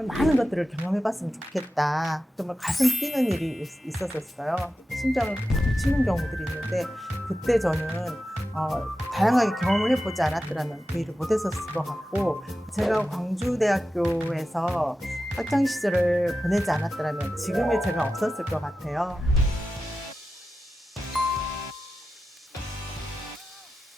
정말 많은 것들을 경험해봤으면 좋겠다. 정말 가슴 뛰는 일이 있- 있었었어요. 심장을 치는 경우들이 있는데 그때 저는 어, 다양하게 경험을 해보지 않았더라면 그 일을 못했었을 것 같고 제가 광주대학교에서 학창 시절을 보내지 않았더라면 지금의 제가 없었을 것 같아요.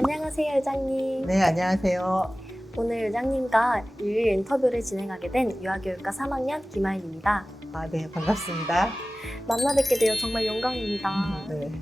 안녕하세요, 의장님. 네, 안녕하세요. 오늘 의장님과 일일 인터뷰를 진행하게 된 유아교육과 3학년 김아인입니다. 아, 네, 반갑습니다. 만나 뵙게 되어 정말 영광입니다. 네.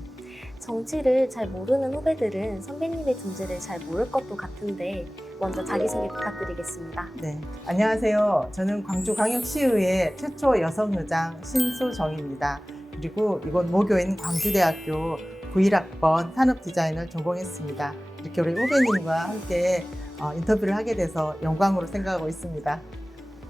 정치를 잘 모르는 후배들은 선배님의 존재를 잘 모를 것도 같은데 먼저 자기소개 부탁드리겠습니다. 네, 안녕하세요. 저는 광주광역시의회 최초 여성의장 신소정입니다. 그리고 이곳 모교인 광주대학교 91학번 산업디자인을 전공했습니다. 이렇게 우리 후배님과 함께 어, 인터뷰를 하게 돼서 영광으로 생각하고 있습니다.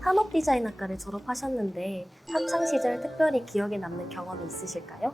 산업 디자인학과를 졸업하셨는데 학창 시절 특별히 기억에 남는 경험이 있으실까요?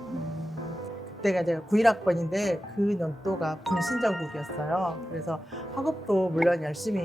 음, 그때가 제가 91학번인데 그 연도가 분신정국이었어요. 그래서 학업도 물론 열심히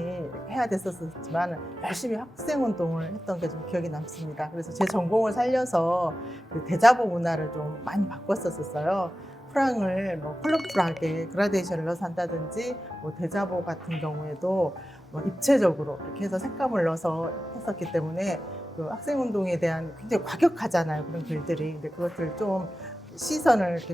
해야 됐었지만 열심히 학생 운동을 했던 게 좀 기억에 남습니다. 그래서 제 전공을 살려서 그 대자보 문화를 좀 많이 바꿨었어요. 프랑을 뭐 컬러풀하게 그라데이션을 넣어서 한다든지 뭐 대자보 같은 경우에도 뭐 입체적으로 이렇게 해서 색감을 넣어서 했었기 때문에 그 학생 운동에 대한 굉장히 과격하잖아요. 그런 글들이. 근데 그것들 좀 시선을 이렇게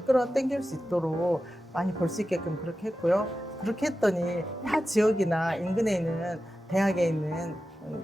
끌어당길 수 있도록 많이 볼 수 있게끔 그렇게 했고요. 그렇게 했더니 타 지역이나 인근에 있는 대학에 있는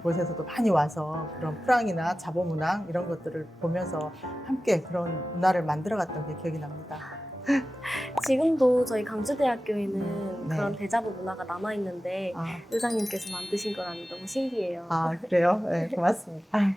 곳에서도 많이 와서 그런 프랑이나 자보문항 이런 것들을 보면서 함께 그런 문화를 만들어갔던 게 기억이 납니다. 지금도 저희 강주대학교에는 네. 그런 대자보 문화가 남아 있는데 아, 의장님께서 만드신 거라니 너무 신기해요. 아 그래요? 네, 고맙습니다.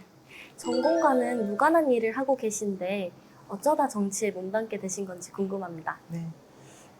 전공과는 무관한 일을 하고 계신데 어쩌다 정치에 몸담게 되신 건지 궁금합니다. 네.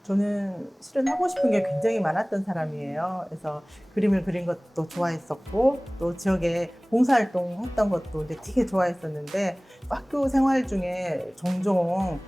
저는 실은 하고 싶은 게 굉장히 많았던 사람이에요. 그래서 그림을 그린 것도 좋아했었고 또 지역에 봉사활동 했던 것도 이제 되게 좋아했었는데 학교 생활 중에 종종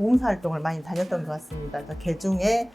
봉사활동을 많이 다녔던 것 같습니다. 그래서 개중에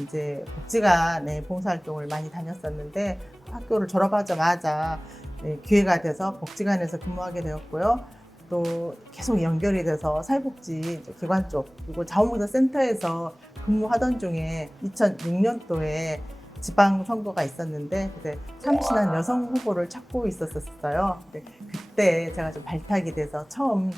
이제 복지관에 봉사활동을 많이 다녔었는데 학교를 졸업하자마자 네, 기회가 돼서 복지관에서 근무하게 되었고요. 또 계속 연결이 돼서 사회복지 기관 쪽 그리고 자원봉사센터에서 근무하던 중에 2006년도에 지방 선거가 있었는데 그때 참신한 여성 후보를 찾고 있었었어요. 그때 제가 좀 발탁이 돼서 처음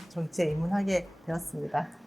정치에 입문하게 되었습니다.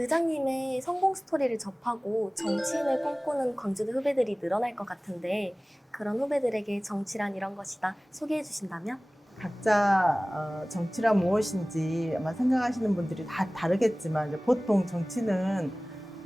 의장님의 성공 스토리를 접하고 정치인을 꿈꾸는 광주대 후배들이 늘어날 것 같은데 그런 후배들에게 정치란 이런 것이다 소개해 주신다면? 각자 어, 정치란 무엇인지 아마 생각하시는 분들이 다 다르겠지만 보통 정치는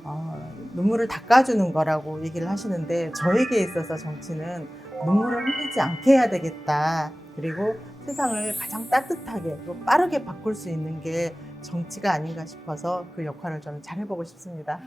어, 눈물을 닦아주는 거라고 얘기를 하시는데 저에게 있어서 정치는 눈물을 흘리지 않게 해야 되겠다. 그리고 세상을 가장 따뜻하게 빠르게 바꿀 수 있는 게 정치가 아닌가 싶어서 그 역할을 저는 잘 해보고 싶습니다.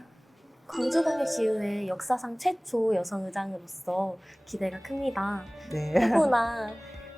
광주광역시의회 역사상 최초 여성 의장으로서 기대가 큽니다. 네. 누구나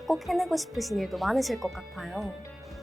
꼭 해내고 싶으신 일도 많으실 것 같아요.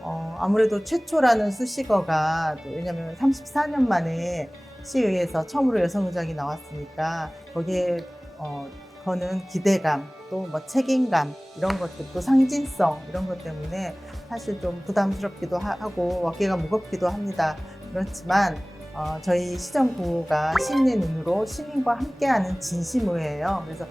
어, 아무래도 최초라는 수식어가 또 왜냐하면 34년 만에 시의회에서 처음으로 여성 의장이 나왔으니까 거기에 어, 거는 기대감 또 뭐 책임감 이런 것들 또 상징성 이런 것 때문에 사실 좀 부담스럽기도 하- 하고 어깨가 무겁기도 합니다. 그렇지만 어, 저희 시정구가 시민의 눈으로 시민과 함께하는 진심의회예요. 그래서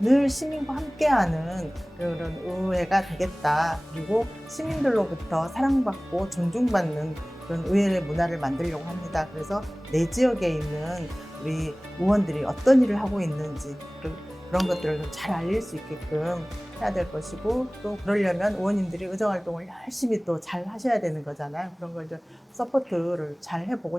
늘 시민과 함께하는 그런 의회가 되겠다. 그리고 시민들로부터 사랑받고 존중받는 그런 의회의 문화를 만들려고 합니다. 그래서 내 지역에 있는 우리 의원들이 어떤 일을 하고 있는지 그- 그런 것들을 좀잘 알릴 수 있게끔 해야 될 것이고 또 그러려면 의원님들이 의정 활동을 열심히 또 잘 하셔야 되는 거잖아요. 그런 걸 이제 서포트를 잘 해보고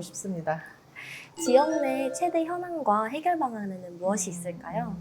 싶습니다. 지역 내 최대 현안과 해결 방안에는 무엇이 있을까요?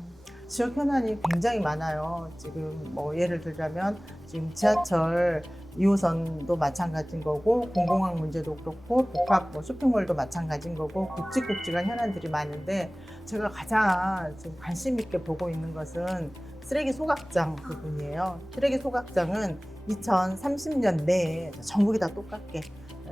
지역 현안이 굉장히 많아요. 지금 뭐 예를 들자면 지금 지하철 2호선도 마찬가지인 거고 공공항 문제도 그렇고 복합 뭐 쇼핑몰도 마찬가지인 거고 굵직굵직한 현안들이 많은데 제가 가장 지금 관심 있게 보고 있는 것은 쓰레기 소각장 부분이에요. 쓰레기 소각장은 2030년 내에 전국이 다 똑같게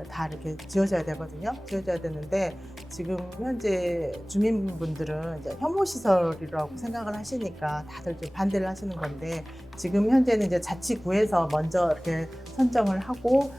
다 이렇게 지어져야 되거든요. 지어져야 되는데 지금 현재 주민분들은 이제 혐오 시설이라고 생각을 하시니까 다들 좀 반대를 하시는 건데 지금 현재는 이제 자치구에서 먼저 이렇게 선정을 하고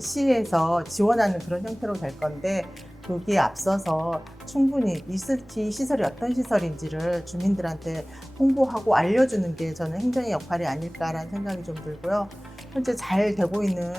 시에서 지원하는 그런 형태로 될 건데 거기에 앞서서 충분히 이 시- 이 시설이 어떤 시설인지를 주민들한테 홍보하고 알려주는 게 저는 행정의 역할이 아닐까라는 생각이 좀 들고요. 현재 잘 되고 있는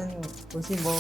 곳이 뭐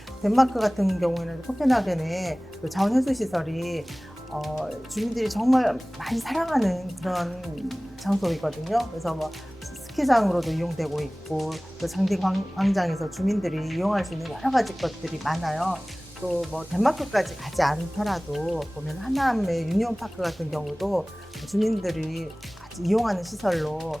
덴마크 같은 경우에는 코펜하겐의 그 자원회수 시설이 어, 주민들이 정말 많이 사랑하는 그런 장소이거든요. 그래서 뭐 스키장으로도 이용되고 있고 또 장디 광- 광장에서 주민들이 이용할 수 있는 여러 가지 것들이 많아요. 또 뭐 덴마크까지 가지 않더라도 보면 하남의 유니온 파크 같은 경우도 주민들이 같이 이용하는 시설로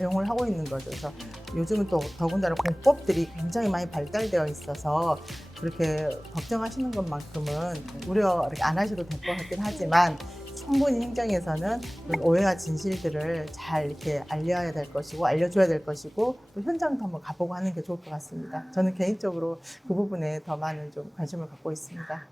이용을 하고 있는 거죠. 그래서 요즘은 또 더군다나 공법들이 굉장히 많이 발달되어 있어서 그렇게 걱정하시는 것만큼은 우려 안 하셔도 될 것 같긴 하지만 충분히 행정에서는 오해와 진실들을 잘 이렇게 알려야 될 것이고 알려줘야 될 것이고 또 현장도 한번 가보고 하는 게 좋을 것 같습니다. 저는 개인적으로 그 부분에 더 많은 좀 관심을 갖고 있습니다.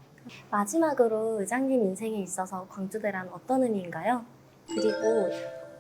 마지막으로 의장님 인생에 있어서 광주대란 어떤 의미인가요? 그리고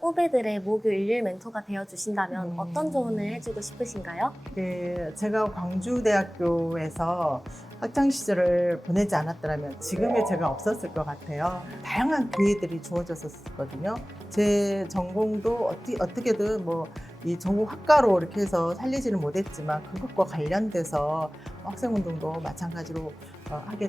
후배들의 목요 일일 멘토가 되어 주신다면 음. 어떤 조언을 해주고 싶으신가요? 그 제가 광주대학교에서 학창 시절을 보내지 않았더라면 지금의 제가 없었을 것 같아요. 다양한 기회들이 주어졌었거든요. 제 전공도 어떻게, 어떻게든 뭐 이 전공 학과로 이렇게 해서 살리지는 못했지만 그것과 관련돼서 학생 운동도 마찬가지로 어, 하게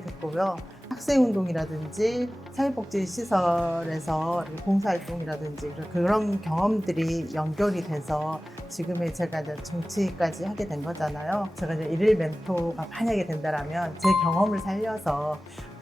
됐고요. 학생 운동이라든지 사회복지 시설에서 이렇게 봉사활동이라든지 그런 경험들이 연결이 돼서 지금의 제가 이제 정치까지 하게 된 거잖아요. 제가 이제 일일 멘토가 만약에 된다라면 제 경험을 살려서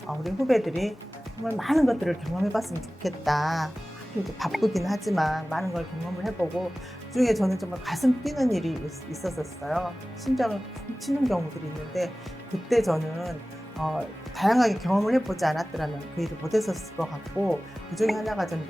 어, 우리 후배들이 정말 많은 것들을 경험해 봤으면 좋겠다. 그래도 바쁘긴 하지만 많은 걸 경험을 해보고 그중에 저는 정말 가슴 뛰는 일이 있- 있었었어요. 심장을 쿵 치는 경우들이 있는데 그때 저는 어, 다양하게 경험을 해보지 않았더라면 그 일을 못했었을 것 같고 그 중에 하나가 좀이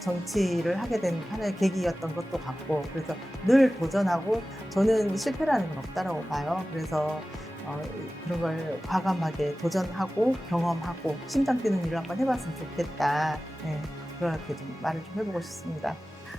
정치를 하게 된 하나의 계기였던 것도 같고 그래서 늘 도전하고 저는 실패라는 건 없다라고 봐요. 그래서 어, 그런 걸 과감하게 도전하고 경험하고 심장 뛰는 일을 한번 해봤으면 좋겠다. 네, 그렇게 좀 말을 좀 해보고 싶습니다.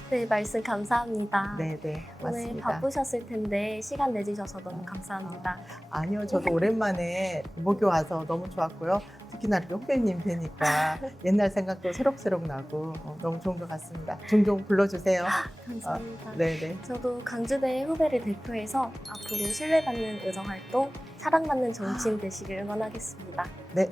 네, 말씀 감사합니다. 네, 네, 오늘 맞습니다. 바쁘셨을 텐데 시간 내주셔서 너무 감사합니다. 아니요, 저도 오랜만에 목요 와서 너무 좋았고요. 특히나 이렇게 후배님 뵈니까 옛날 생각도 새록새록 나고 어, 너무 좋은 것 같습니다. 종종 불러주세요. 감사합니다. 네, 네. 저도 강주대 후배를 대표해서 앞으로 신뢰받는 의정활동, 사랑받는 정치인 되시길 응원하겠습니다. 네,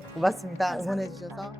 고맙습니다. 응원해 주셔서.